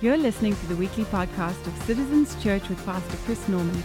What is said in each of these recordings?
You're listening to the weekly podcast of Citizens Church with Pastor Chris Norman.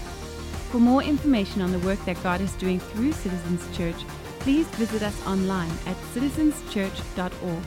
For more information on the work that God is doing through Citizens Church, please visit us online at citizenschurch.org.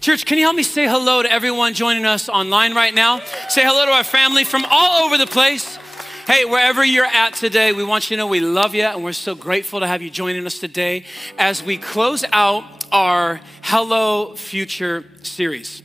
Church, can you help me say hello to everyone joining us online right now? Say hello to our family from all over the place. Hey, wherever you're at today, we want you to know we love you and we're so grateful to have you joining us today as we close out our Hello Future series.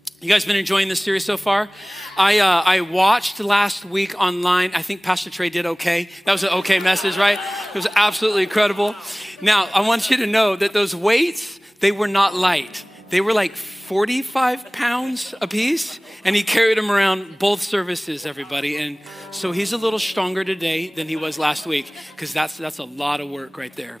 You guys been enjoying this series so far? I, uh, I watched last week online. I think Pastor Trey did okay. That was an okay message, right? It was absolutely incredible. Now, I want you to know that those weights, they were not light. They were like 45 pounds apiece, and he carried them around both services, everybody. And so he's a little stronger today than he was last week, because that's, that's a lot of work right there.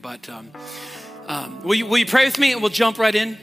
But um, um, will, you, will you pray with me and we'll jump right in?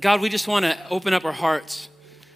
God, we just want to open up our hearts.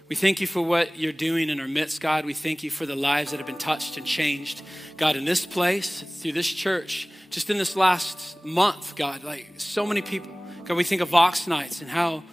We thank you for what you're doing in our midst, God. We thank you for the lives that have been touched and changed, God, in this place, through this church, just in this last month, God, like so many people. God, we think of Vox nights and how,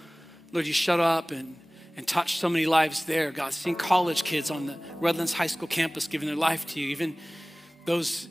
Lord, you shut up and, and touch so many lives there. God, seeing college kids on the Redlands High School campus giving their life to you, even those,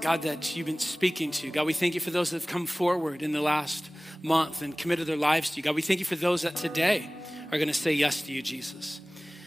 God, that you've been speaking to. God, we thank you for those that have come forward in the last month and committed their lives to you. God, we thank you for those that today are going to say yes to you, Jesus.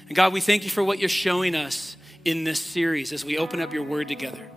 And God, we thank you for what you're showing us in this series as we open up your word together.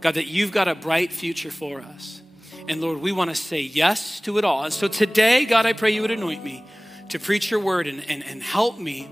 God, that you've got a bright future for us. And Lord, we want to say yes to it all. And so today, God, I pray you would anoint me to preach your word and, and, and help me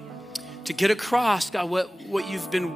to get across, God, what, what you've been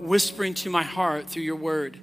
whispering to my heart through your word.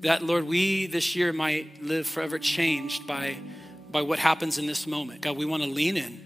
That, Lord, we this year might live forever changed by, by what happens in this moment. God, we want to lean in.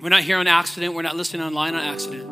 We're not here on accident, we're not listening online on accident.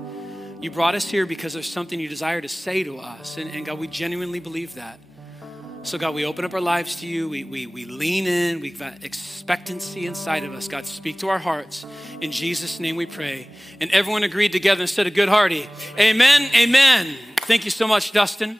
You brought us here because there's something you desire to say to us. And, and God, we genuinely believe that. So, God, we open up our lives to you. We, we, we lean in. We've got expectancy inside of us. God, speak to our hearts. In Jesus' name we pray. And everyone agreed together and said a good hearty, Amen, amen. Thank you so much, Dustin.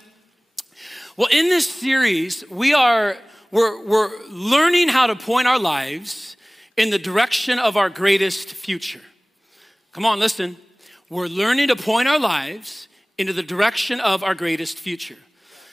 Well, in this series, we are we're, we're learning how to point our lives in the direction of our greatest future. Come on, listen. We're learning to point our lives into the direction of our greatest future.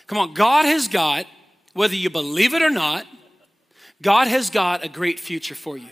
Come on, God has got whether you believe it or not, God has got a great future for you.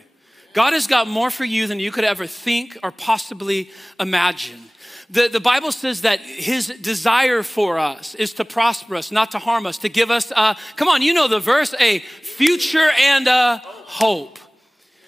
God has got more for you than you could ever think or possibly imagine. The, the Bible says that his desire for us is to prosper us, not to harm us, to give us, uh, come on, you know the verse, a future and a hope.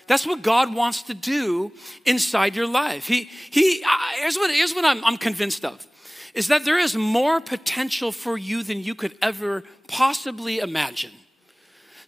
That's what God wants to do inside your life. He, he, uh, here's what, here's what I'm, I'm convinced of is that there is more potential for you than you could ever possibly imagine.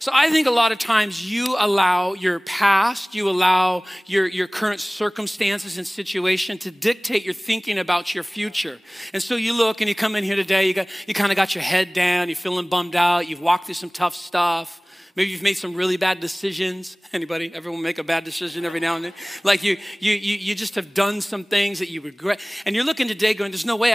So I think a lot of times you allow your past, you allow your, your current circumstances and situation to dictate your thinking about your future. And so you look and you come in here today, you, got, you kind of got your head down, you're feeling bummed out, you've walked through some tough stuff. Maybe you've made some really bad decisions. Anybody? Everyone make a bad decision every now and then? Like you, you, you, you just have done some things that you regret. And you're looking today going, there's no way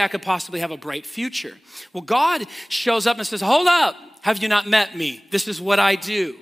I could possibly have a bright future. Well, God shows up and says, hold up. Have you not met me? This is what I do.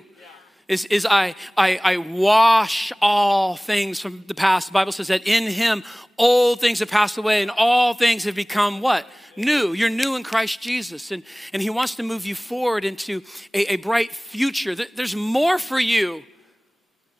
Is, is I, I, I wash all things from the past. The Bible says that in him, old things have passed away and all things have become what? New. You're new in Christ Jesus. And, and He wants to move you forward into a, a bright future. There's more for you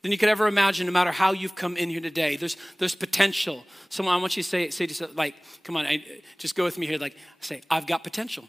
than you could ever imagine, no matter how you've come in here today. There's, there's potential. Someone, I want you to say, say to yourself, like, come on, I, just go with me here. Like, say, I've got potential.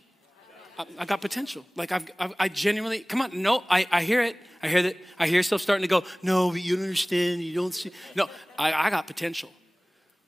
I, I got potential. Like, I've, I've, i genuinely, come on, no, I, I hear it. I hear that. I hear yourself starting to go, no, but you don't understand. You don't see. No, I, I got potential.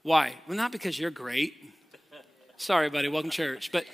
Why? Well, not because you're great. Sorry, buddy, welcome to church. But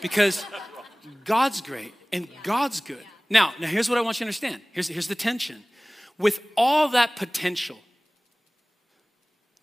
because God's great and God's good. Now, now here's what I want you to understand. Here's, here's the tension. With all that potential,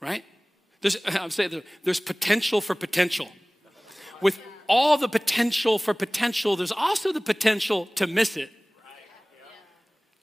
right? There's, I'm saying there's potential for potential. With all the potential for potential, there's also the potential to miss it.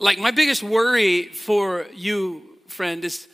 Like my biggest worry for you, friend, is,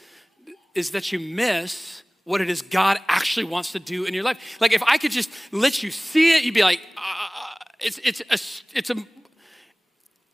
is that you miss what it is God actually wants to do in your life. Like if I could just let you see it, you'd be like, uh, it's, it's, a, it's a,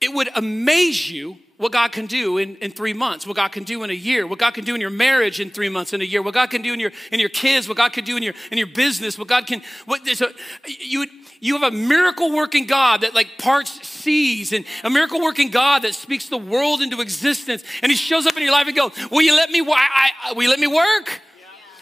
it would amaze you what God can do in, in three months, what God can do in a year, what God can do in your marriage in three months, in a year, what God can do in your in your kids, what God can do in your in your business, what God can what so you you have a miracle working God that like parts seas and a miracle working God that speaks the world into existence, and He shows up in your life and go, "Will you let me? I, I, will you let me work?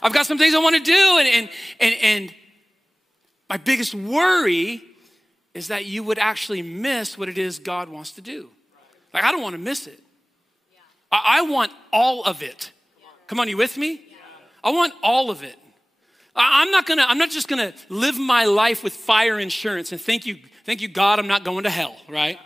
I've got some things I want to do," and and and and my biggest worry is that you would actually miss what it is God wants to do. Like, I don't want to miss it. I, I want all of it. Come on, you with me? I want all of it. I, I'm not gonna, I'm not just gonna live my life with fire insurance and thank you, thank you, God, I'm not going to hell, right?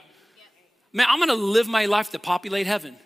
Man, I'm gonna live my life to populate heaven.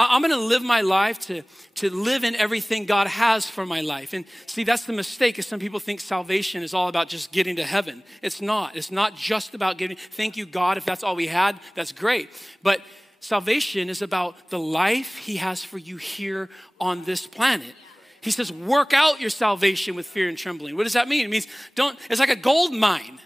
I'm going to live my life to, to live in everything God has for my life. And see, that's the mistake is some people think salvation is all about just getting to heaven. It's not. It's not just about getting, thank you, God. If that's all we had, that's great. But salvation is about the life He has for you here on this planet. He says, work out your salvation with fear and trembling. What does that mean? It means don't, it's like a gold mine.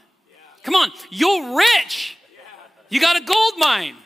Come on, you're rich. You got a gold mine.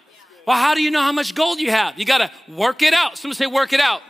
Well, how do you know how much gold you have? You got to work it out. Someone say, work it out.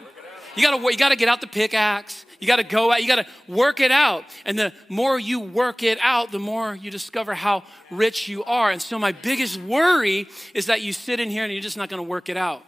You got to you got to get out the pickaxe. You got to go out, you got to work it out. And the more you work it out, the more you discover how rich you are. And so, my biggest worry is that you sit in here and you're just not going to work it out.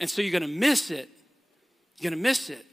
And so, you're going to miss it. You're going to miss it.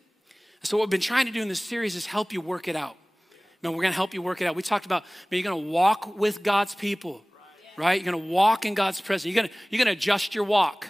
So, what we've been trying to do in this series is help you work it out. Man, we're going to help you work it out. We talked about, man, you're going to walk with God's people, right? You're going to walk in God's presence. You're going to, you're going to adjust your walk,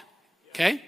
okay?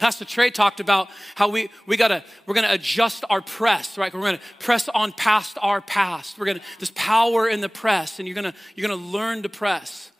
Pastor Trey talked about how we, we gotta, we're gonna adjust our press, right? We're gonna press on past our past. We're gonna, there's power in the press, and you're gonna, you're gonna learn to press.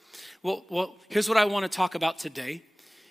Well, well here's what I wanna talk about today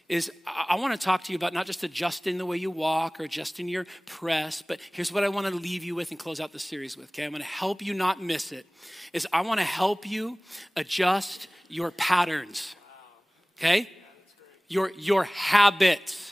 is I, I wanna talk to you about not just adjusting the way you walk or adjusting your press, but here's what I wanna leave you with and close out the series with, okay? I'm gonna help you not miss it, is I wanna help you adjust your patterns, okay? Your, your habits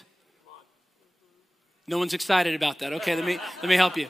no one's excited about that. Okay, let me let me help you.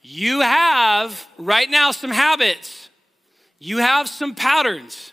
You have right now some habits. You have some patterns.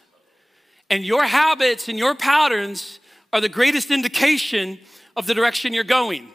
And your habits and your patterns are the greatest indication of the direction you're going.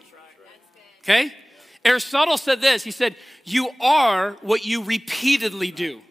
Okay? Aristotle said this. He said, "You are what you repeatedly do."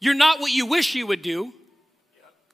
You're not what you wish you would do.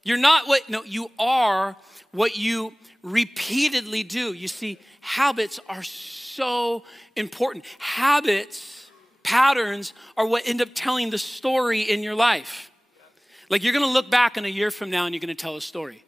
You're not what no, you are what you repeatedly do. You see, habits are so important. Habits, patterns are what end up telling the story in your life. Like you're gonna look back in a year from now and you're gonna tell a story.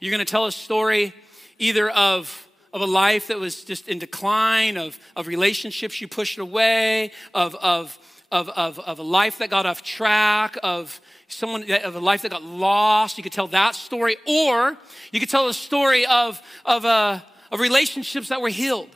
You're gonna tell a story either of of a life that was just in decline, of, of relationships you pushed away, of, of, of, of, of a life that got off track, of someone of a life that got lost. You could tell that story, or you could tell a story of, of, uh, of relationships that were healed.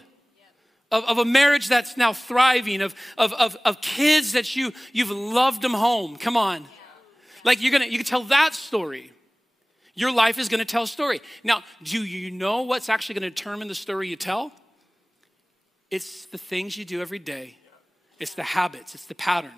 Of, of a marriage that's now thriving, of, of, of, of kids that you, you've loved them home. Come on. Like you're gonna, you can tell that story. Your life is gonna tell a story. Now, do you know what's actually gonna determine the story you tell? It's the things you do every day, it's the habits, it's the pattern.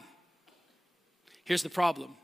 Here's the problem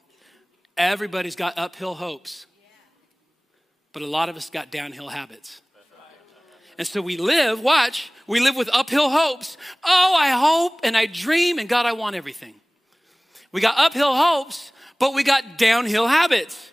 Everybody's got uphill hopes, but a lot of us got downhill habits. And so we live, watch, we live with uphill hopes. Oh, I hope and I dream, and God, I want everything. We got uphill hopes, but we got downhill habits.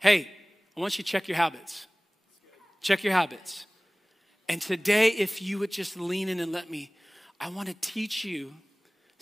Hey, I want you to check your habits. Check your habits. And today, if you would just lean in and let me, I want to teach you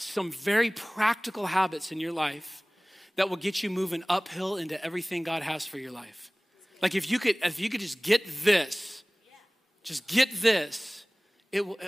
some very practical habits in your life that will get you moving uphill into everything God has for your life. Like if you could, if you could just get this, just get this, it will,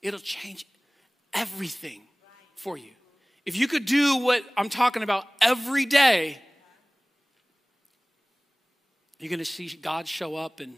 it'll change everything for you. If you could do what I'm talking about every day, you're going to see God show up and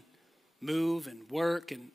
move and work, and you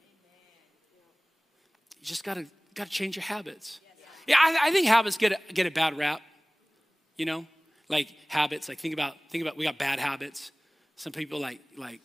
just got to got to change your habits. Yeah, I, I think habits get a, get a bad rap. You know, like habits. Like think about think about we got bad habits. Some people like like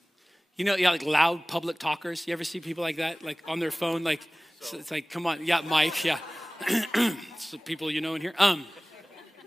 you know yeah like loud public talkers. You ever see people like that like on their phone like so it's like come on yeah Mike yeah. so people you know in here um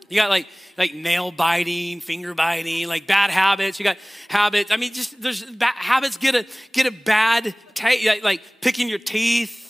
You got like like nail biting, finger biting, like bad habits. You got habits. I mean, just there's bad, habits get a get a bad taste, like, like picking your teeth,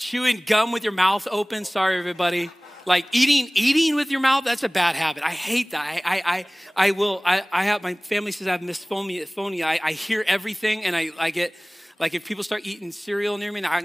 chewing gum with your mouth open. Sorry, everybody. Like eating eating with your mouth. That's a bad habit. I hate that. I I I, I will. I, I have my family says I have misophonia. I, I hear everything and I I get like if people start eating cereal near me, I,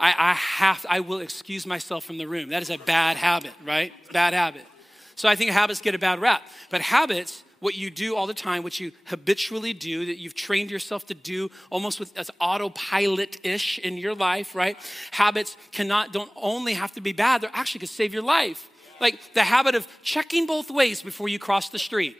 I, I have, I will excuse myself from the room. That is a bad habit, right? Bad habit. So I think habits get a bad rap. But habits, what you do all the time, what you habitually do, that you've trained yourself to do almost with as autopilot-ish in your life, right? Habits cannot, don't only have to be bad, they actually could save your life. Like the habit of checking both ways before you cross the street.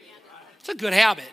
It's a good habit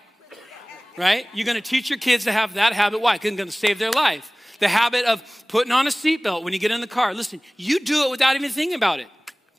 right? You're to teach your kids to have that habit. Why? Because it's to save their life. The habit of putting on a seatbelt when you get in the car. Listen, you do it without even thinking about it.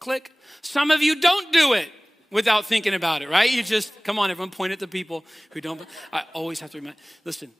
Click. Some of you don't do it without thinking about it, right? You just, come on, everyone, point at the people who don't. I always have to remind. Listen,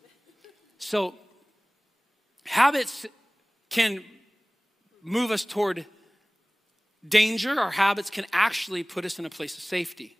so habits can move us toward danger. Our habits can actually put us in a place of safety.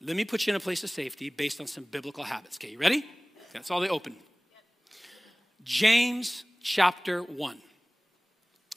Let me put you in a place of safety based on some biblical habits. Okay, you ready? That's all they open. James chapter 1.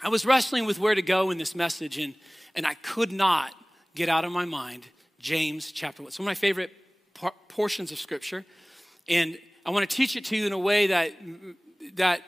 I was wrestling with where to go in this message, and, and I could not get out of my mind James chapter 1. It's one of my favorite par- portions of Scripture. And I want to teach it to you in a way that, that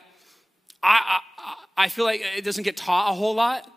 I, I, I feel like it doesn't get taught a whole lot,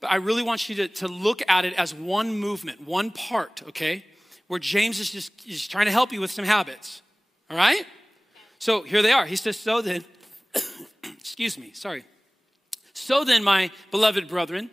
but I really want you to, to look at it as one movement, one part, okay? where James is just he's trying to help you with some habits. All right? So here they are. He says, So then, excuse me, sorry. So then, my beloved brethren,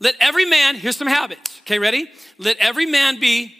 let every man, here's some habits. Okay, ready? Let every man be,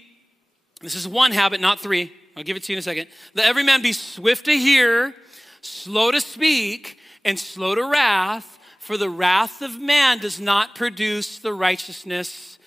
this is one habit, not three. I'll give it to you in a second. Let every man be swift to hear, slow to speak, and slow to wrath, for the wrath of man does not produce the righteousness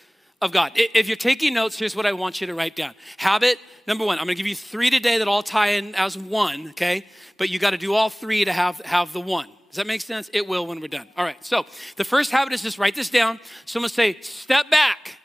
of God. If you're taking notes, here's what I want you to write down. Habit number one. I'm going to give you three today that all tie in as one, okay? But you got to do all three to have, have the one. Does that make sense? It will when we're done. All right, so the first habit is just write this down. Someone say, step back.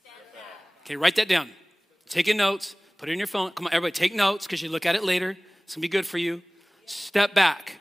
Step back. Okay, write that down. Taking notes, put it in your phone. Come on, everybody, take notes because you look at it later. It's to be good for you. Step back.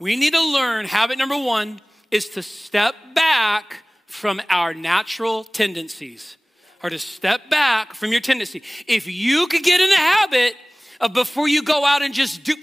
We need to learn habit number one is to step back from our natural tendencies or to step back from your tendency. If you could get in the habit of before you go out and just do,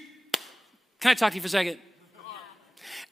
can I talk to you for a second?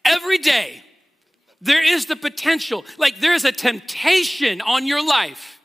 Every day, there is the potential, like there is a temptation on your life,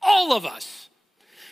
all of us,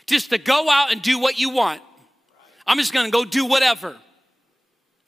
just to go out and do what you want. I'm just gonna go do whatever.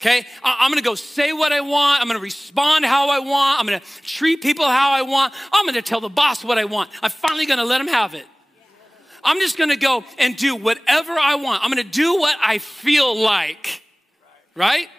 Okay? I'm gonna go say what I want. I'm gonna respond how I want. I'm gonna treat people how I want. I'm gonna tell the boss what I want. I'm finally gonna let him have it. I'm just gonna go and do whatever I want. I'm gonna do what I feel like. Right?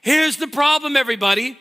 Here's the problem, everybody.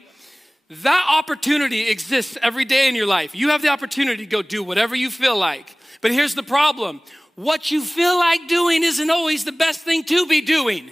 That opportunity exists every day in your life. You have the opportunity to go do whatever you feel like. But here's the problem what you feel like doing isn't always the best thing to be doing.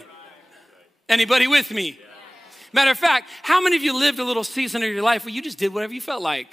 Anybody with me? Matter of fact, how many of you lived a little season of your life where you just did whatever you felt like?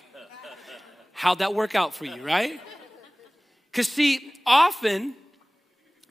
How'd that work out for you, right? Because, see, often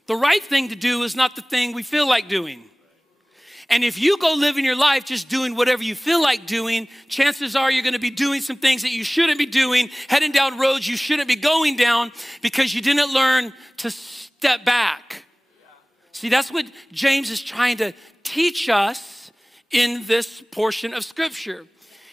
the right thing to do is not the thing we feel like doing. And if you go living your life just doing whatever you feel like doing, chances are you're going to be doing some things that you shouldn't be doing, heading down roads you shouldn't be going down because you didn't learn to step back. See, that's what James is trying to teach us in this portion of scripture.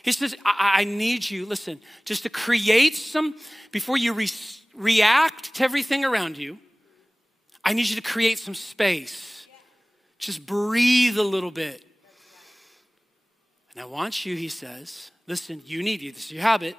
He says, I, I need you, listen, just to create some, before you re- react to everything around you, I need you to create some space. Just breathe a little bit. And I want you, he says, listen, you need you. This is your habit.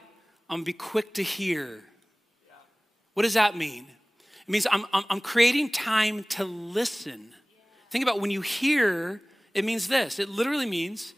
I'm gonna be quick to hear. What does that mean? It means I'm, I'm, I'm creating time to listen. Think about when you hear, it means this. It literally means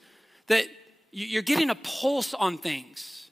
that you're getting a pulse on things.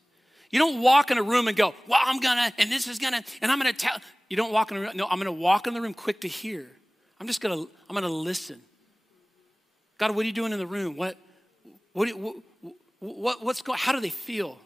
You don't walk in a room and go, well, I'm gonna, and this is gonna, and I'm gonna tell. You don't walk in a room. No, I'm gonna walk in the room quick to hear. I'm just gonna, I'm gonna listen. God, what are you doing in the room? What, what, what, what what's going, how do they feel?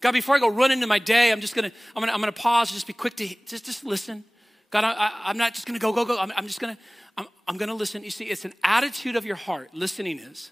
God, before I go run into my day, I'm just gonna, I'm gonna, I'm gonna pause, just be quick to just, just listen. God, I, am not just gonna go, go, go. I'm, I'm just gonna, I'm, I'm gonna listen. You see, it's an attitude of your heart. Listening is,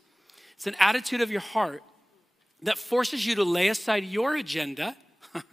it's an attitude of your heart that forces you to lay aside your agenda,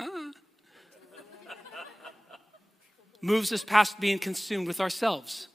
moves us past being consumed with ourselves.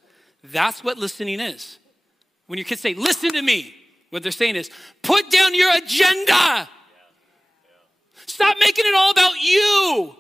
That's what listening is. When your kids say, listen to me, what they're saying is, put down your agenda. Stop making it all about you.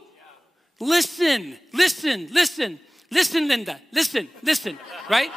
Listen, listen, listen, listen, Linda, listen, listen, right?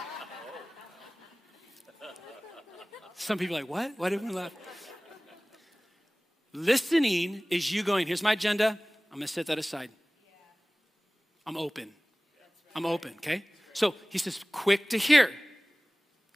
Some people are like, what? Why did we laugh? Listening is you going, here's my agenda. I'm going to set that aside. I'm open. I'm open, okay? So he says, quick to hear.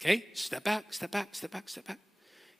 Okay, step back, step back, step back, step back.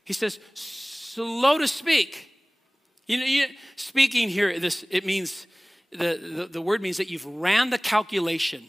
He says, slow to speak. You know, you, speaking here, this it means the, the, the, word means that you've ran the calculation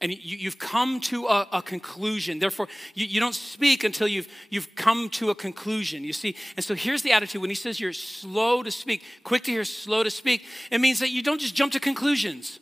and you, have come to a, a conclusion. Therefore, you, you, don't speak until you've, you've come to a conclusion, you see? And so here's the attitude when he says you're slow to speak, quick to hear, slow to speak, it means that you don't just jump to conclusions.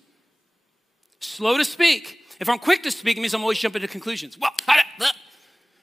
Slow to speak. If I'm quick to speak, it means I'm always jumping to conclusions. Well,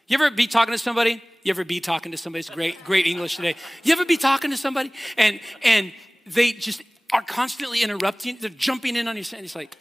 you ever be talking to somebody? You ever be talking to somebody? It's great, great English today. You ever be talking to somebody and and they just are constantly interrupting? They're jumping in on your and it's like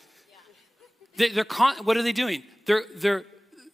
they're, they're con- what are they doing? They're they're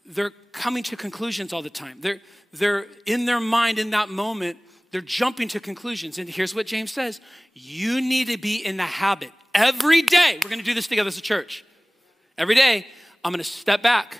they're coming to conclusions all the time. They're they're in their mind in that moment. They're jumping to conclusions. And here's what James says: You need to be in the habit every day. We're going to do this together as a church. Every day, I'm going to step back,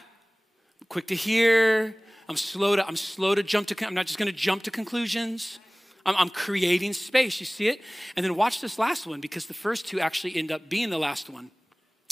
quick to hear, I'm slow to, I'm slow to jump to, I'm not just gonna jump to conclusions. I'm, I'm creating space. You see it? And then watch this last one because the first two actually end up being the last one.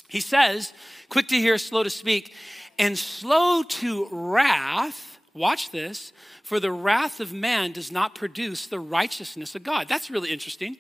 He says, quick to hear, slow to speak, and slow to wrath. Watch this. For the wrath of man does not produce the righteousness of God. That's really interesting.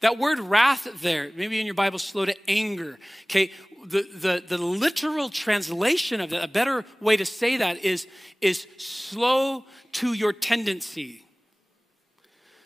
That word wrath there, maybe in your Bible, slow to anger. Okay, the, the, the literal translation of that, a better way to say that is, is slow to your tendency,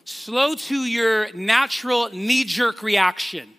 slow to your natural knee jerk reaction,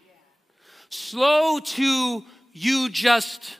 slow to you just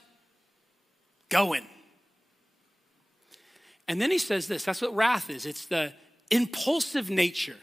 going. And then he says this that's what wrath is it's the impulsive nature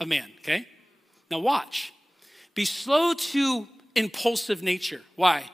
of man, okay? Now watch. Be slow to impulsive nature. Why?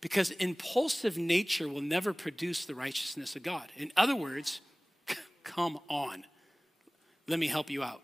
Because impulsive nature will never produce the righteousness of God. In other words, come on. Let me help you out.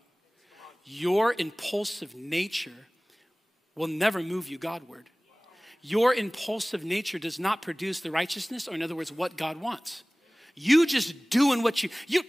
Your impulsive nature will never move you Godward. Your impulsive nature does not produce the righteousness, or in other words, what God wants. You just doing what you, you,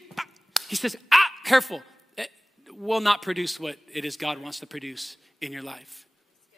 he says, ah, careful, it will not produce what it is God wants to produce in your life.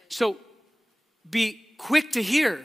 So be quick to hear,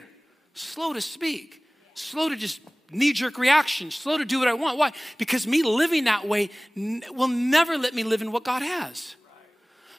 slow to speak, slow to just knee jerk reaction, slow to do what I want. Why? Because me living that way will never let me live in what God has.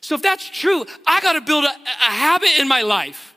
So if that's true, I got to build a, a, habit in my life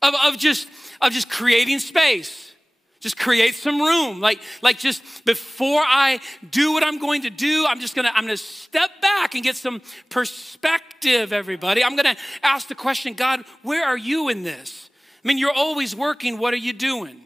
of, of just of just creating space. Just create some room. Like, like just before I do what I'm going to do, I'm just gonna, I'm gonna step back and get some perspective, everybody. I'm gonna ask the question, God, where are you in this? I mean, you're always working. What are you doing?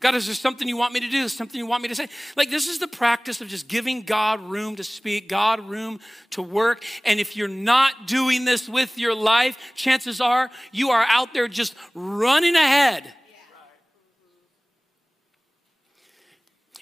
God, is there something you want me to do? Something you want me to say? Like, this is the practice of just giving God room to speak, God room to work. And if you're not doing this with your life, chances are you are out there just running ahead.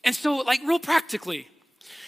And so, like, real practically,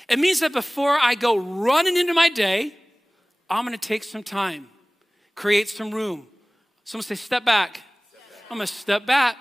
it means that before I go running into my day, I'm gonna take some time, create some room. Someone say, step back. I'm going to step back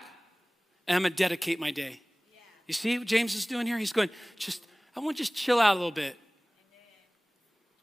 and I'm going to dedicate my day. Yeah. You see what James is doing here? He's going, just, I want to just chill out a little bit.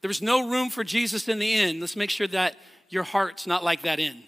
There was no room for Jesus in the inn. Let's make sure that your heart's not like that inn,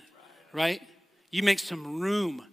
right? You make some room.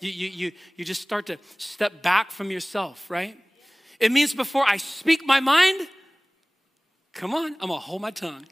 You, you, you, you just start to step back from yourself, right? It means before I speak my mind, come on, I'm gonna hold my tongue.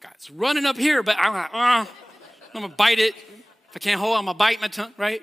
God, it's running up here, but I'm like, uh, I'm gonna bite it. If I can't hold, I'm gonna bite my tongue, right?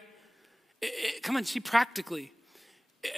It, it, come on, see practically. It,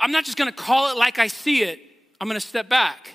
I'm not just gonna call it like I see it. I'm gonna step back.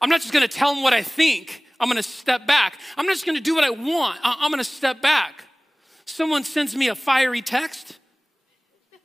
I'm not just gonna tell them what I think. I'm gonna step back. I'm not just gonna do what I want, I'm gonna step back. Someone sends me a fiery text.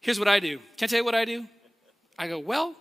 Here's what I do. Can I tell you what I do? I go, well,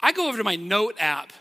I go over to my note app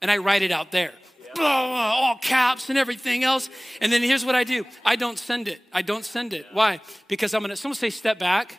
and I write it out there. Blah, blah, all caps and everything else. And then here's what I do I don't send it. I don't send it. Why? Because I'm gonna, someone say step back.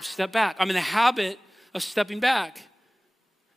Step back. I'm in the habit of stepping back.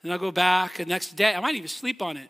And I'll go back the next day. I might even sleep on it.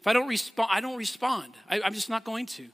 If I don't respond, I don't respond. I, am just not going to.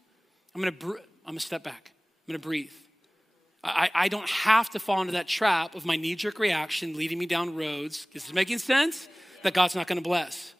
I'm gonna, br- I'm gonna step back. I'm gonna breathe. I, I don't have to fall into that trap of my knee jerk reaction leading me down roads. Is this making sense? That God's not gonna bless.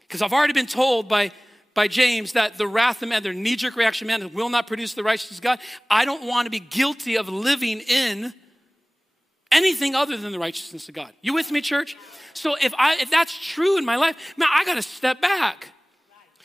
Because I've already been told by, by James that the wrath of man, their knee jerk reaction man, will not produce the righteousness of God. I don't want to be guilty of living in anything other than the righteousness of God. You with me, church? So if I if that's true in my life, man, I got to step back.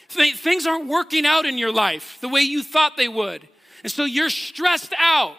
Th- things aren't working out in your life the way you thought they would, and so you're stressed out,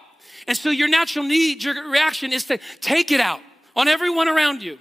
and so your natural knee jerk reaction is to take it out on everyone around you.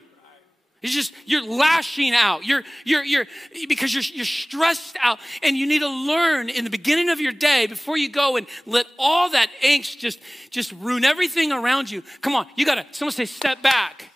It's just you're lashing out. You're you're you're because you're you're stressed out and you need to learn in the beginning of your day before you go and let all that angst just just ruin everything around you. Come on, you got to someone say step back.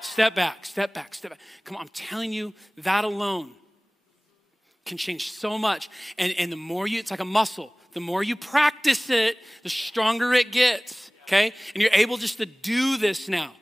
Step back, step back, step back. Come on, I'm telling you that alone can change so much. And and the more you it's like a muscle. The more you practice it, the stronger it gets, okay? And you're able just to do this now.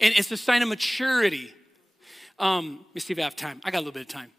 And it's a sign of maturity um, let me see if I have time. I got a little bit of time.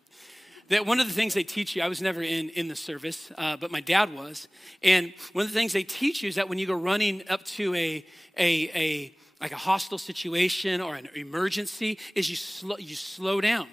That one of the things they teach you, I was never in, in the service, uh, but my dad was. And one of the things they teach you is that when you go running up to a, a, a like a hostile situation or an emergency, is you slow, you slow down.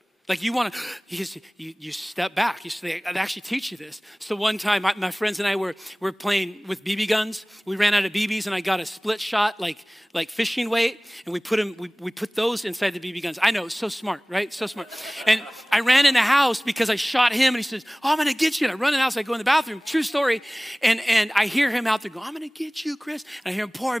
Like you want to, you, you step back. You, they actually teach you this. So one time, my, my, friends and I were, were playing with BB guns. We ran out of BBs, and I got a split shot, like, like fishing weight, and we put them, we, we put those inside the BB guns. I know, so smart, right? So smart. And I ran in the house because I shot him, and he says, "Oh, I'm gonna get you." And I run in the house. I go in the bathroom. True story. And and I hear him out there go, "I'm gonna get you, Chris." And I hear him pour a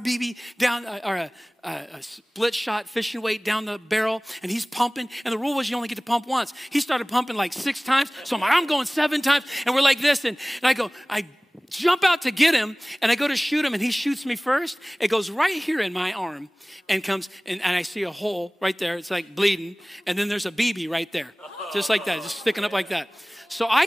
BB down, uh, or a, a, split shot fishing weight down the barrel and he's pumping. And the rule was you only get to pump once. He started pumping like six times. So I'm like, I'm going seven times. And we're like this. And, and I go, I jump out to get him and I go to shoot him and he shoots me first. It goes right here in my arm and comes and, and I see a hole right there. It's like bleeding. And then there's a BB right there, just like that, just sticking up like that. So I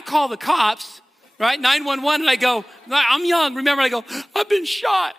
call the cops, right? 911 and I go, I'm young. Remember, I go, I've been shot.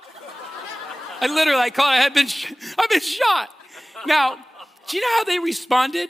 I literally, I caught, I had been, I've been shot. Now, do you know how they responded?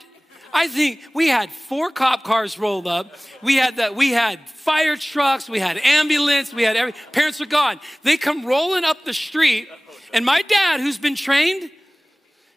I think we had four cop cars rolled up. We had that. We had fire trucks. We had ambulance. We had every. Parents were gone. They come rolling up the street, and my dad, who's been trained,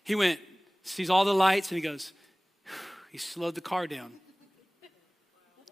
he went, sees all the lights, and he goes, he slowed the car down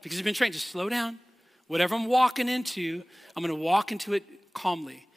because he's been trained. Just slow down. Whatever I'm walking into, I'm going to walk into it calmly.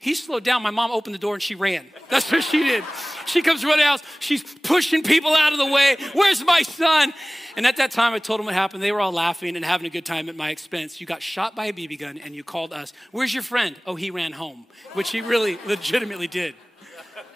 He slowed down. My mom opened the door and she ran. That's what she did. She comes running out. She's pushing people out of the way. Where's my son? And at that time, I told them what happened. They were all laughing and having a good time at my expense. You got shot by a BB gun and you called us. Where's your friend? Oh, he ran home, which he really legitimately did.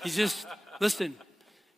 He's just, listen,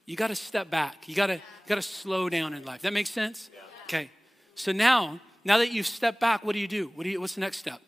you got to step back. You got to, got to slow down in life. That makes sense? Okay. So now, now that you've stepped back, what do you do? What do you, what's the next step?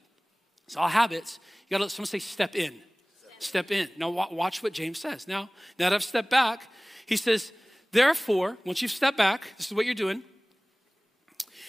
It's all habits. You got to let someone say, step in. Step in. Now, watch what James says. Now, now that I've stepped back, he says, therefore, once you've stepped back, this is what you're doing.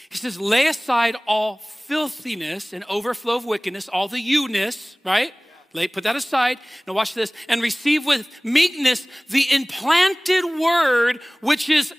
He says, lay aside all filthiness and overflow of wickedness, all the you-ness, right? Lay, put that aside. Now watch this. And receive with meekness the implanted word, which is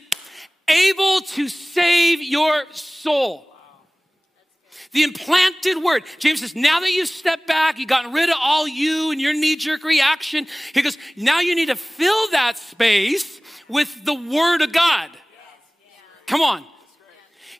able to save your soul. The implanted word. James says, now that you've stepped back, you've gotten rid of all you and your knee jerk reaction, he goes, now you need to fill that space with the word of God. Come on.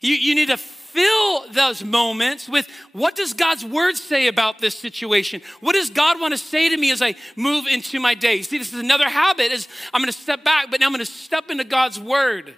You, you need to fill those moments with what does God's word say about this situation? What does God want to say to me as I move into my day? See, this is another habit is I'm going to step back, but now I'm going to step into God's word.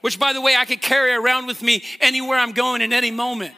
Which by the way, I could carry around with me anywhere I'm going in any moment.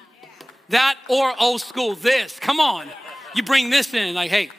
That or old school, this. Come on. You bring this in, like, hey.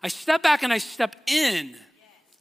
I step back and I step in.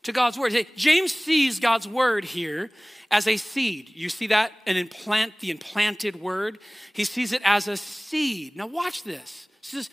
to God's word. James sees God's word here as a seed. You see that? An implant, the implanted word. He sees it as a seed. Now, watch this. He says,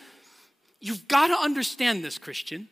You've got to understand this, Christian.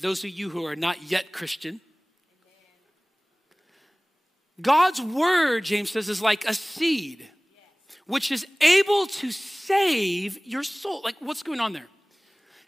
Those of you who are not yet Christian, God's word, James says, is like a seed, which is able to save your soul. Like, what's going on there?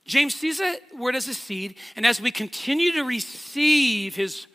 James sees that word as a seed, and as we continue to receive his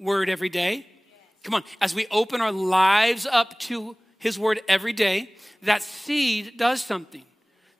word every day, come on, as we open our lives up to his word every day, that seed does something.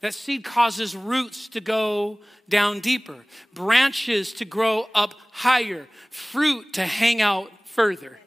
That seed causes roots to go down deeper, branches to grow up higher, fruit to hang out further.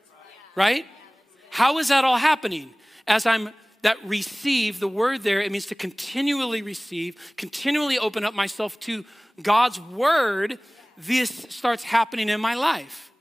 Right? How is that all happening? As I'm that receive, the word there, it means to continually receive, continually open up myself to God's word, this starts happening in my life.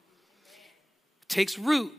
It takes root,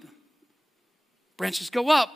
branches go up,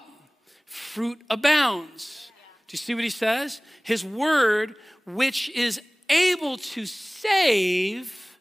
fruit abounds. Do you see what he says? His word, which is able to save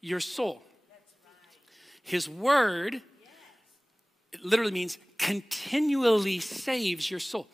your soul. His word, it literally means continually saves your soul.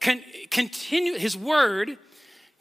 Con- continue, his word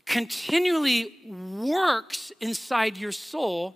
continually works inside your soul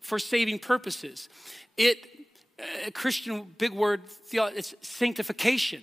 for saving purposes. It, a Christian big word, it's sanctification.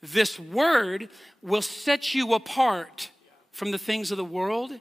This word will set you apart from the things of the world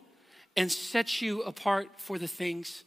and set you apart for the things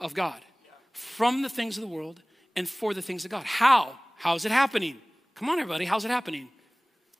of God. From the things of the world and for the things of God. How? How is it happening? Come on, everybody, how's it happening?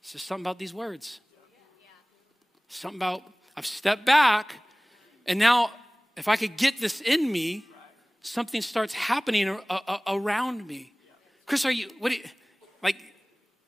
It's just something about these words. Something about, I've stepped back, and now if I could get this in me, something starts happening around me. Chris, are you, what do you, like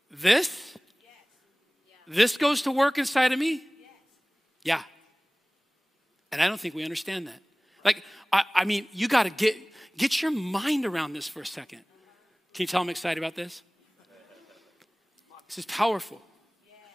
this? This goes to work inside of me? Yeah. And I don't think we understand that. Like, I, I mean, you got to get, get your mind around this for a second. Can you tell I'm excited about this? This is powerful.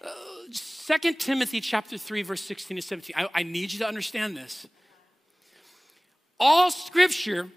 Uh, Timothy chapter 3, verse 16 to 17. I, I need you to understand this. All scripture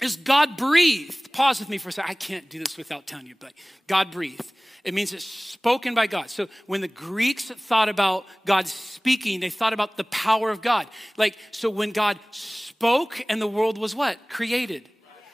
is God breathed. Pause with me for a second. I can't do this without telling you, but God breathed. It means it's spoken by God. So when the Greeks thought about God speaking, they thought about the power of God. Like, so when God spoke and the world was what? Created.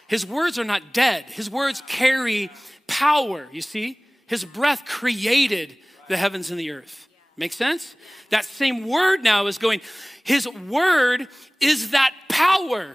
His words are not dead, his words carry power, you see? His breath created the heavens and the earth. Make sense? That same word now is going, his word is that power.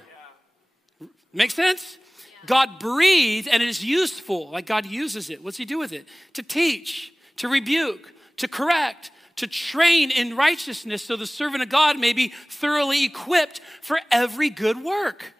Make sense? God breathed and it is useful, like God uses it. What's he do with it? To teach, to rebuke, to correct, to train in righteousness so the servant of God may be thoroughly equipped for every good work.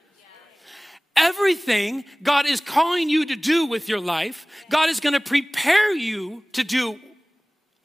Everything God is calling you to do with your life, God is going to prepare you to do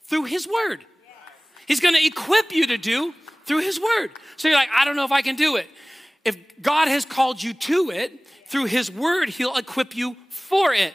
through His Word. He's going to equip you to do through His Word. So you're like, I don't know if I can do it. If God has called you to it through His Word, He'll equip you for it.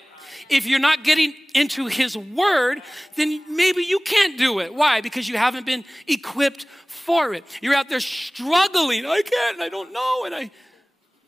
If you're not getting into His Word, then maybe you can't do it. Why? Because you haven't been equipped for it. You're out there struggling. I can't, I don't know, and I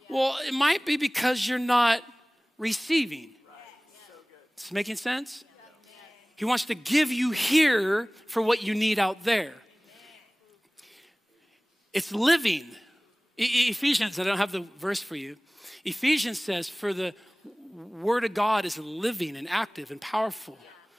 well, it might be because you're not receiving. It's making sense? He wants to give you here for what you need out there. It's living. E- Ephesians, I don't have the verse for you. Ephesians says, For the word of God is living and active and powerful,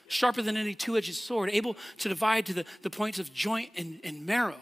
sharper than any two edged sword, able to divide to the, the points of joint and, and marrow.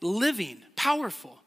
Living, powerful.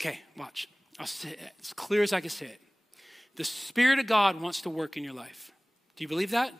Okay, watch. I'll say it as clear as I can say it. The Spirit of God wants to work in your life. Do you believe that?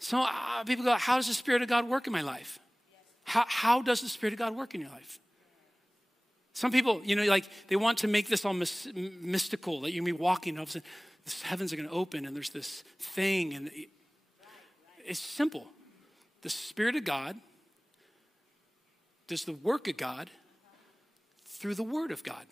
So uh, people go, How does the Spirit of God work in my life? How, how does the Spirit of God work in your life? Some people, you know, like they want to make this all mis- mystical that you be walking, and all of a sudden, the heavens are going to open, and there's this thing, and it's simple. The Spirit of God does the work of God through the Word of God.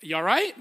You all right?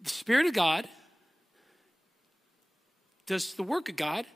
The Spirit of God does the work of God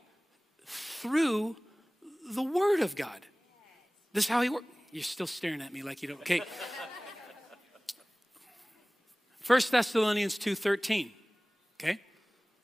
through the Word of God. This is how he works. You're still staring at me like you don't. Okay. 1 Thessalonians 2:13. Okay?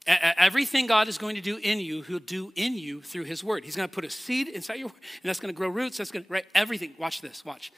Everything God is going to do in you, He'll do in you through His Word. He's going to put a seed inside your, and that's going to grow roots. That's going to, right? Everything. Watch this. Watch.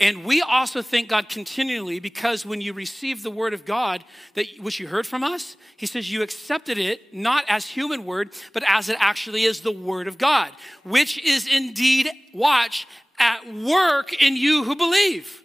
And we also thank God continually because when you receive the word of God, that which you heard from us, he says you accepted it not as human word, but as it actually is the word of God, which is indeed, watch, at work in you who believe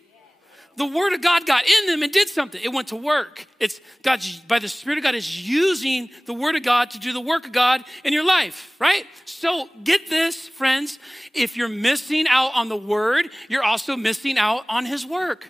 the word of God got in them and did something. It went to work. It's God's by the Spirit of God is using the word of God to do the work of God in your life, right? So get this, friends. If you're missing out on the word, you're also missing out on his work.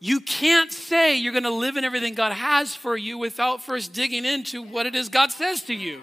You can't say you're going to live in everything God has for you without first digging into what it is God says to you,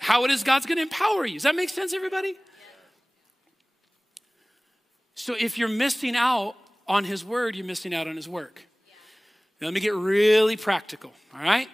how it is God's going to empower you. Does that make sense, everybody? So if you're missing out on his word, you're missing out on his work. Now, let me get really practical, all right?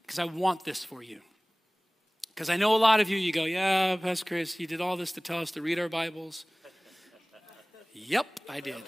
Because I want this for you. Because I know a lot of you, you go, yeah, Pastor Chris, you did all this to tell us to read our Bibles. yep, I did.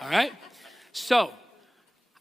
All right? So,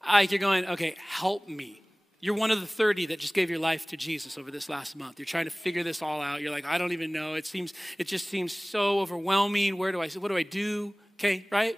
like you're going, okay, help me. You're one of the 30 that just gave your life to Jesus over this last month. You're trying to figure this all out. You're like, I don't even know. It seems, it just seems so overwhelming. Where do I, what do I do? Okay, right?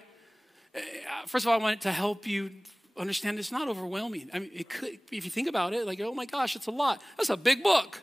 Uh, first of all, I wanted to help you understand it's not overwhelming. I mean, it could, if you think about it, like, oh my gosh, it's a lot. That's a big book,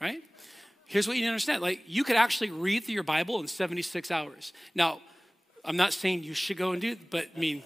right? Here's what you need to understand. Like, you could actually read through your Bible in 76 hours. Now, I'm not saying you should go and do it, but I mean,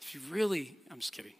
if you really, I'm just kidding.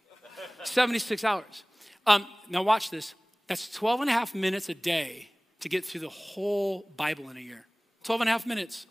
76 hours. Um, now, watch this. That's 12 and a half minutes a day to get through the whole Bible in a year. 12 and a half minutes.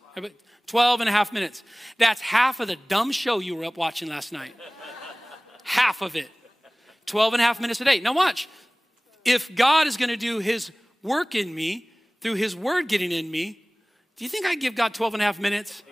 12 and a half minutes. That's half of the dumb show you were up watching last night. half of it. 12 and a half minutes a day. Now, watch. If God is going to do his work in me through his word getting in me, do you think I give God 12 and a half minutes?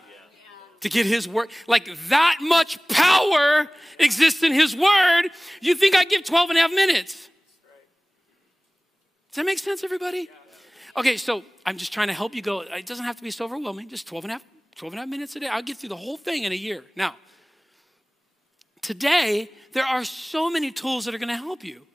To get his word. Like that much power exists in his word. You think I give 12 and a half minutes? Does that make sense, everybody? Okay, so I'm just trying to help you go. It doesn't have to be so overwhelming, just 12 and a half, 12 and a half minutes a day. I'll get through the whole thing in a year. Now, today, there are so many tools that are to help you.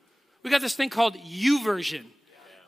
We got this thing called YouVersion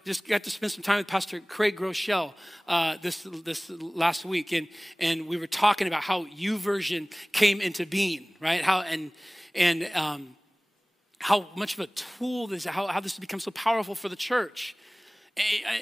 just got to spend some time with Pastor Craig Groeschel uh, this, this last week, and, and we were talking about how YouVersion came into being, right? How and and um, how much of a tool this, how, how this has become so powerful for the church.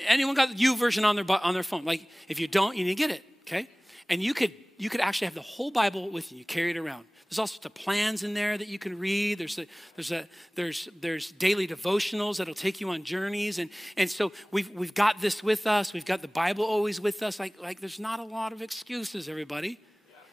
Anyone got YouVersion on their on their phone? Like, if you don't, you need to get it, okay? And you could you could actually have the whole Bible with you, you carry it around. There's all sorts of plans in there that you can read. There's a, there's a there's there's daily devotionals that'll take you on journeys, and and so we've we've got this with us. We've got the Bible always with us. Like like there's not a lot of excuses, everybody,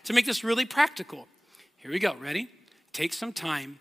to make this really practical. Here we go. Ready? Take some time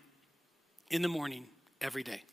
in the morning every day.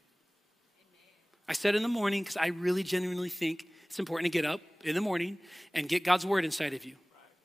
I said in the morning because I really genuinely think it's important to get up in the morning and get God's word inside of you.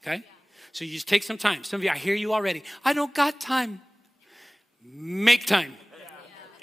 Okay? So you just take some time. Some of you, I hear you already. I don't got time. Make time.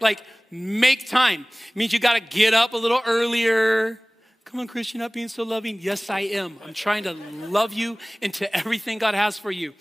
Like, make time. It means you got to get up a little earlier. Come on, Christian, not being so loving. Yes, I am. I'm trying to love you into everything God has for you.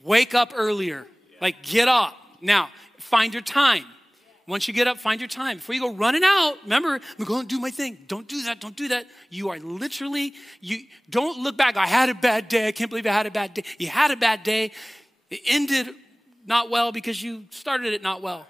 Wake up earlier. Like, get up. Now, find your time. Once you get up, find your time. Before you go running out, remember, I'm going to do my thing. Don't do that. Don't do that. You are literally, you don't look back. I had a bad day. I can't believe I had a bad day. You had a bad day. It ended not well because you started it not well.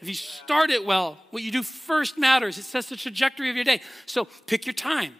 If you start it well, what you do first matters. It sets the trajectory of your day. So pick your time.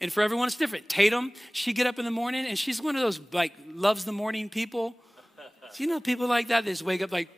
And for everyone, it's different. Tatum, she get up in the morning and she's one of those like loves the morning people. Do you know people like that? They just wake up like,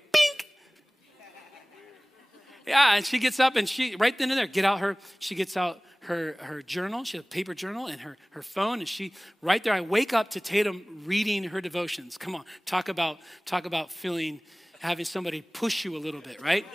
yeah, and she gets up and she, right then and there, get out her, she gets out her, her journal. She has a paper journal and her, her phone. And she, right there, I wake up to Tatum reading her devotions. Come on, talk about, talk about feeling, having somebody push you a little bit, right?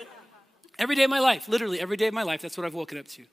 Every day of my life, literally every day of my life, that's what I've woken up to,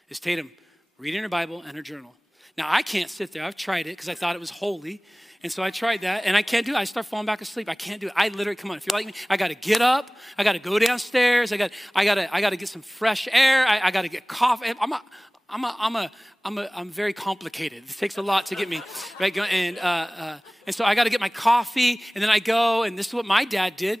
is Tatum reading her Bible and her journal. Now, I can't sit there. I've tried it because I thought it was holy. And so I tried that, and I can't do it. I start falling back asleep. I can't do it. I literally, come on, if you're like me, I got to get up. I got to go downstairs. I got, I got to, I got to get some fresh air. I, I got to get coffee. I'm, a, I'm a, I'm a, I'm a, I'm very complicated. It takes a lot to get me right. And uh, uh, and so I got to get my coffee, and then I go, and this is what my dad did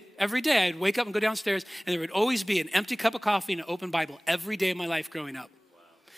every day. I'd wake up and go downstairs, and there would always be an empty cup of coffee and an open Bible every day of my life growing up.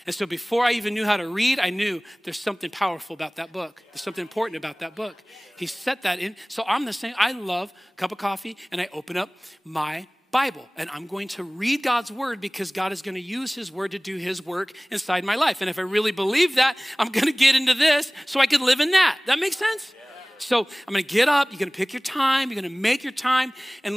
And so before I even knew how to read, I knew there's something powerful about that book. There's something important about that book. He set that in. So I'm the same. I love a cup of coffee, and I open up my Bible. And I'm going to read God's word because God is going to use his word to do his work inside my life. And if I really believe that, I'm going to get into this so I can live in that. That makes sense? So I'm going to get up. You're going to pick your time. You're going to make your time. And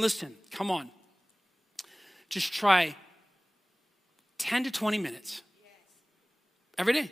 listen, come on. Just try 10 to 20 minutes every day.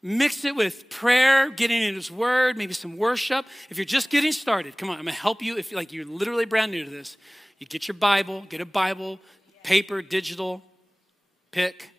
Mix it with prayer, getting in His Word, maybe some worship. If you're just getting started, come on, I'm gonna help you. If like you're literally brand new to this, you get your Bible, get a Bible, paper, digital, pick.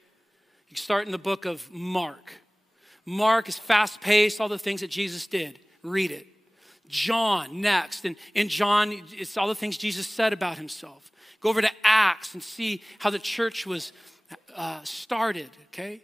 You start in the book of Mark. Mark is fast paced, all the things that Jesus did. Read it. John next. And in John, it's all the things Jesus said about himself. Go over to Acts and see how the church was uh, started, okay?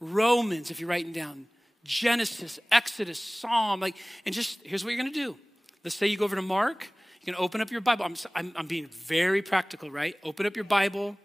Romans, if you're writing down. Genesis, Exodus, Psalm, like, and just here's what you're gonna do. Let's say you go over to Mark, you can open up your Bible. I'm, I'm, I'm being very practical, right? Open up your Bible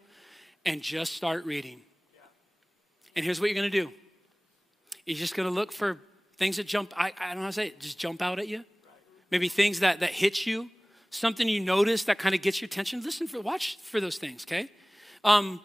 and just start reading. And here's what you're to do you're just to look for things that jump, I, I don't know how to say it, just jump out at you. Maybe things that, that hit you, something you notice that kind of gets your attention. Listen for, watch for those things, okay? Um,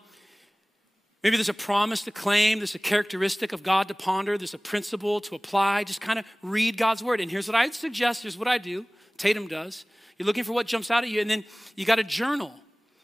maybe there's a promise to claim, there's a characteristic of God to ponder, there's a principle to apply. Just kind of read God's word. And here's what I'd suggest, here's what I do, Tatum does. You're looking for what jumps out at you, and then you got to journal.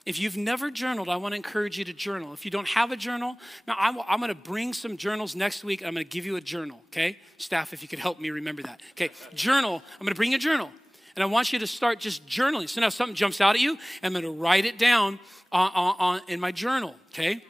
If you've never journaled, I want to encourage you to journal. If you don't have a journal, now I'm, I'm going to bring some journals next week. I'm going to give you a journal, okay? Staff, if you could help me remember that. Okay, journal. I'm going to bring a journal. And I want you to start just journaling. So now something jumps out at you, I'm going to write it down on, on, on, in my journal, okay?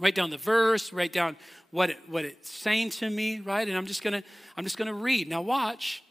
Write down the verse, write down what, it, what it's saying to me, right? And I'm just to I'm just to read. Now watch,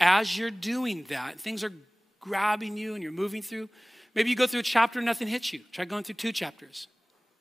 as you're doing that, things are grabbing you and you're moving through. Maybe you go through a chapter and nothing hits you. Try going through two chapters.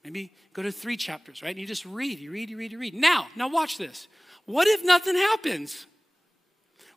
Maybe go to three chapters, right? And you just read, you read, you read, you read. Now, now watch this. What if nothing happens?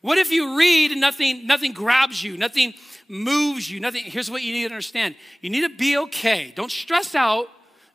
What if you read and nothing, nothing grabs you, nothing moves you, nothing? Here's what you need to understand. You need to be okay. Don't stress out.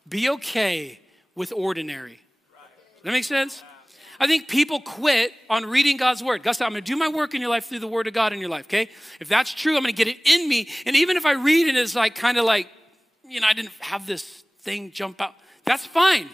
Be okay with ordinary. That make sense? I think people quit on reading God's word. Said, I'm to do my work in your life through the word of God in your life, okay? If that's true, I'm to get it in me. And even if I read it as like kind of like, you know, I didn't have this thing jump out, that's fine.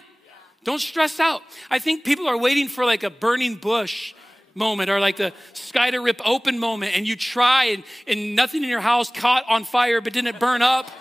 Don't stress out. I think people are waiting for like a burning bush moment or like the sky to rip open moment and you try and, and nothing in your house caught on fire but didn't burn up.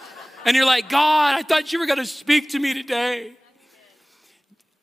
And you're like, God, I thought you were going to speak to me today.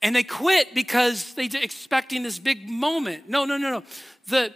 And they quit because they're expecting this big moment. No, no, no, no. The,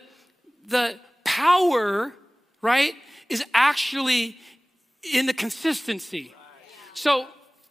the power, right, is actually in the consistency. So,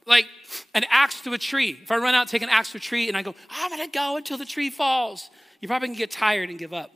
like an axe to a tree. If I run out, take an axe to a tree, and I go, I'm gonna go until the tree falls, you're probably can get tired and give up.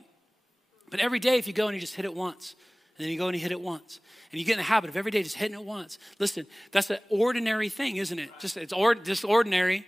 But every day, if you go and you just hit it once, and then you go and you hit it once, and you get in the habit of every day just hitting it once. Listen, that's an ordinary thing, isn't it? Just it's or, just ordinary.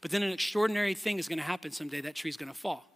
But then an extraordinary thing is going to happen someday. That tree's going to fall.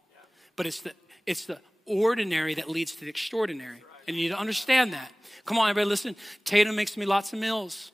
But it's the, it's the ordinary that leads to the extraordinary. And you need to understand that. Come on, everybody, listen. Tatum makes me lots of meals.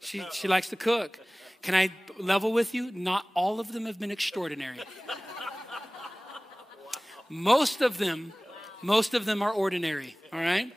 She, she likes to cook. Can I level with you? Not all of them have been extraordinary. Most of them, most of them are ordinary, all right?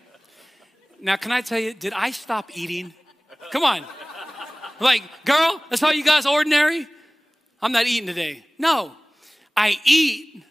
Now, can I tell you, did I stop eating? Come on. Like, girl, that's all you guys ordinary? I'm not eating today. No, I eat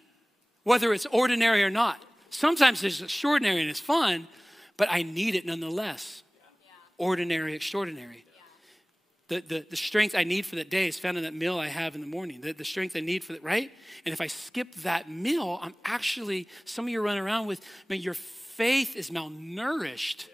whether it's ordinary or not. Sometimes it's extraordinary and it's fun, but I need it nonetheless. Ordinary, extraordinary. The, the, the strength I need for that day is found in that meal I have in the morning. The, the strength I need for that, right? And if I skip that meal, I'm actually, some of you run around with, man, your faith is malnourished.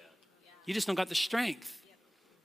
You just don't got the strength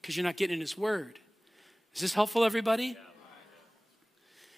because you're not getting in His Word. Is this helpful, everybody?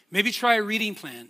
Maybe try a reading plan.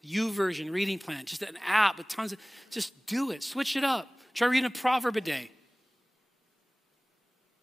U YouVersion reading plan, just an app with tons of, just do it. Switch it up. Try reading a proverb a day.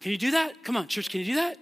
Can you do that? Come on, church, can you do that?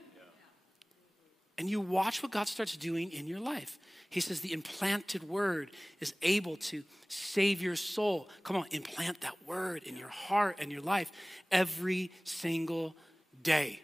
and you watch what God starts doing in your life. He says the implanted word is able to save your soul. Come on, implant that word in your heart and your life every single day.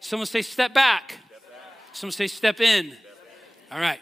Someone say, step back. Someone say, step in. All right.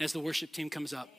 as the worship team comes up,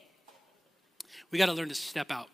we got to learn to step out.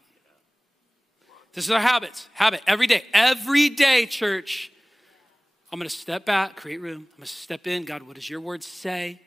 This is our habits. Habit every day. Every day, church. I'm going to step back, create room. I'm going to step in. God, what does your word say?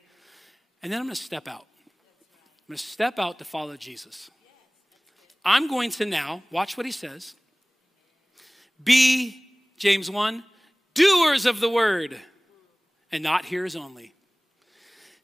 And then I'm going to step out. I'm going to step out to follow Jesus. I'm going to now, watch what he says, be, James 1, doers of the word and not hearers only.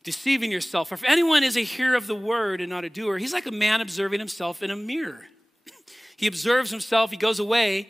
Deceiving yourself. For if anyone is a hearer of the word and not a doer, he's like a man observing himself in a mirror. he observes himself, he goes away,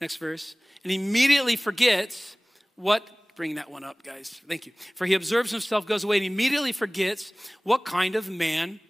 next verse, and immediately forgets what bring that one up, guys. Thank you. For he observes himself, goes away, and immediately forgets what kind of man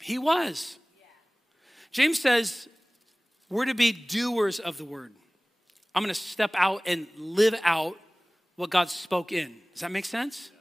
he was. James says, we're to be doers of the word. I'm going to step out and live out what God spoke in. Does that make sense?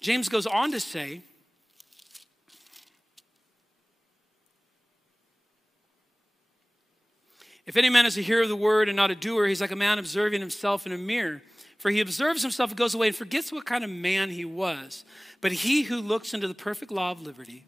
James goes on to say, If any man is a hearer of the word and not a doer, he's like a man observing himself in a mirror. For he observes himself and goes away and forgets what kind of man he was. But he who looks into the perfect law of liberty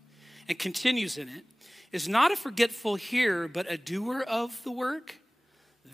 and continues in it is not a forgetful hearer, but a doer of the work,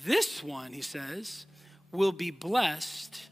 this one, he says, will be blessed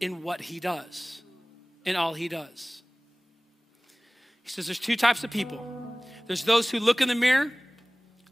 in what he does, in all he does. He says there's two types of people there's those who look in the mirror,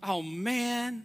oh man,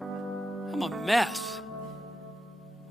I'm a mess.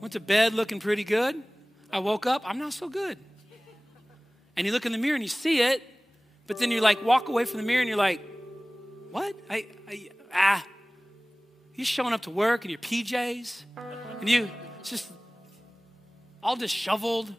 Went to bed looking pretty good. I woke up, I'm not so good. And you look in the mirror and you see it, but then you like walk away from the mirror and you're like, what? I, I ah. you're showing up to work in your PJs and you just all disheveled.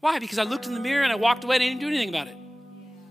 Why? Because I looked in the mirror and I walked away and I didn't do anything about it.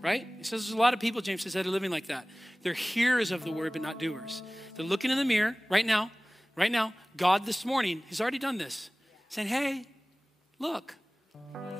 Right? He says there's a lot of people, James says, that are living like that. They're hearers of the word, but not doers. They're looking in the mirror right now, right now. God this morning, He's already done this, saying, Hey, look,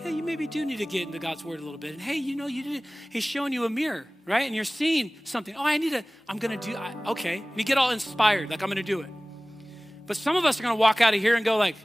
yeah, you maybe do need to get into God's word a little bit. And hey, you know, you did, he's showing you a mirror, right? And you're seeing something. Oh, I need to, I'm going to do, I, okay. And you get all inspired, like I'm going to do it. But some of us are going to walk out of here and go like,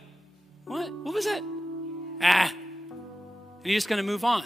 what? What was it? Ah. And you're just going to move on.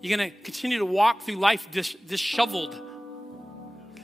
You're going to continue to walk through life dis- disheveled.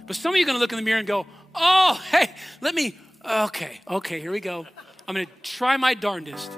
But some of you are going to look in the mirror and go, oh, hey, let me, okay, okay, here we go. I'm going to try my darndest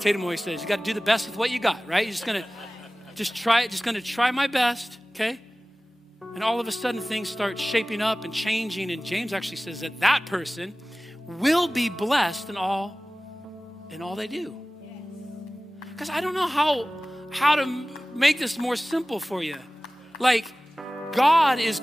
Tatum always says, you got to do the best with what you got, right? You're just going to just try it, just going to try my best, okay? And all of a sudden things start shaping up and changing. And James actually says that that person will be blessed in all in all they do. Because I don't know how how to make this more simple for you. Like God is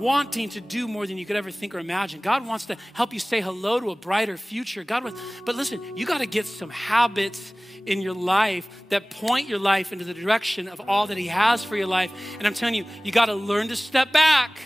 wanting to do more than you could ever think or imagine. God wants to help you say hello to a brighter future. God wants, but listen, you got to get some habits in your life that point your life into the direction of all that He has for your life. And I'm telling you, you got to learn to step back.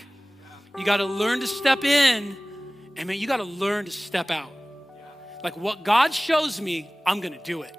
You got to learn to step in. And man, you got to learn to step out. Like what God shows me, I'm going to do it.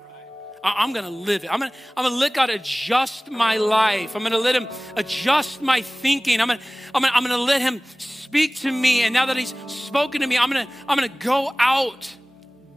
I'm gonna live it. I'm gonna, I'm gonna let God adjust my life. I'm gonna let Him adjust my thinking. I'm gonna, I'm gonna, I'm gonna let Him speak to me. And now that He's spoken to me, I'm gonna, I'm gonna go out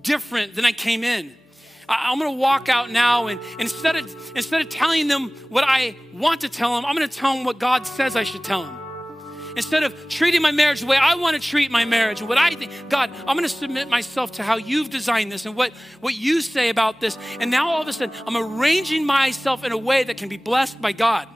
different than I came in. I'm gonna walk out now and instead of instead of telling them what I want to tell them, I'm gonna tell them what God says I should tell them. Instead of treating my marriage the way I want to treat my marriage and what I think, God, I'm going to submit myself to how you've designed this and what, what you say about this. And now all of a sudden, I'm arranging myself in a way that can be blessed by God.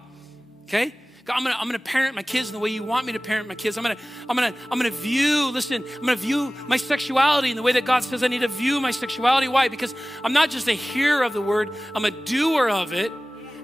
Okay? God, I'm gonna, I'm gonna parent my kids in the way you want me to parent my kids. I'm gonna, I'm gonna, I'm gonna view, listen, I'm gonna view my sexuality in the way that God says I need to view my sexuality. Why? Because I'm not just a hearer of the word, I'm a doer of it.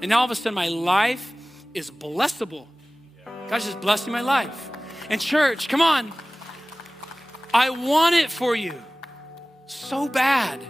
And now all of a sudden my life is blessable. God's just blessing my life. And church, come on. I want it for you so bad.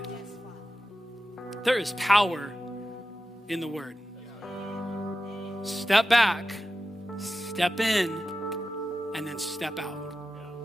There is power in the word. Step back, step in, and then step out.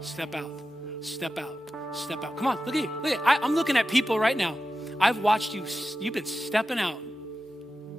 Step out, step out, step out. Come on, look at you. Look at I, I'm looking at people right now. I've watched you, you've been stepping out.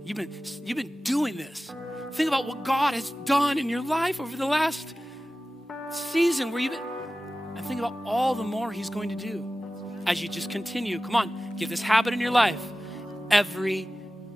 You've been, you've been doing this. Think about what God has done in your life over the last season where you've been, and think about all the more He's going to do as you just continue. Come on, give this habit in your life every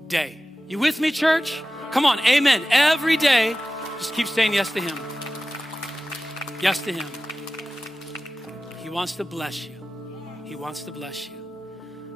day. You with me, church? Come on, amen. Every day, just keep saying yes to Him. Yes to Him. He wants to bless you. He wants to bless you.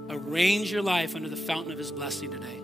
Arrange your life under the fountain of His blessing today.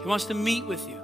He wants to meet with you.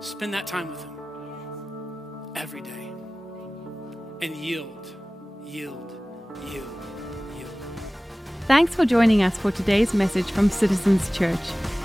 Spend that time with Him every day and yield, yield, yield, yield. Thanks for joining us for today's message from Citizens Church.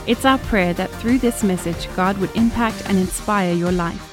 It's our prayer that through this message, God would impact and inspire your life.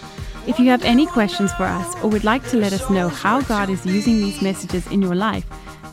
If you have any questions for us or would like to let us know how God is using these messages in your life,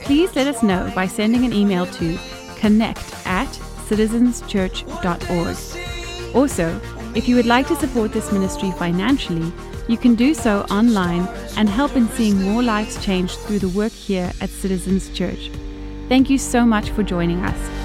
please let us know by sending an email to connect at citizenschurch.org. Also, if you would like to support this ministry financially, you can do so online and help in seeing more lives changed through the work here at Citizens Church. Thank you so much for joining us.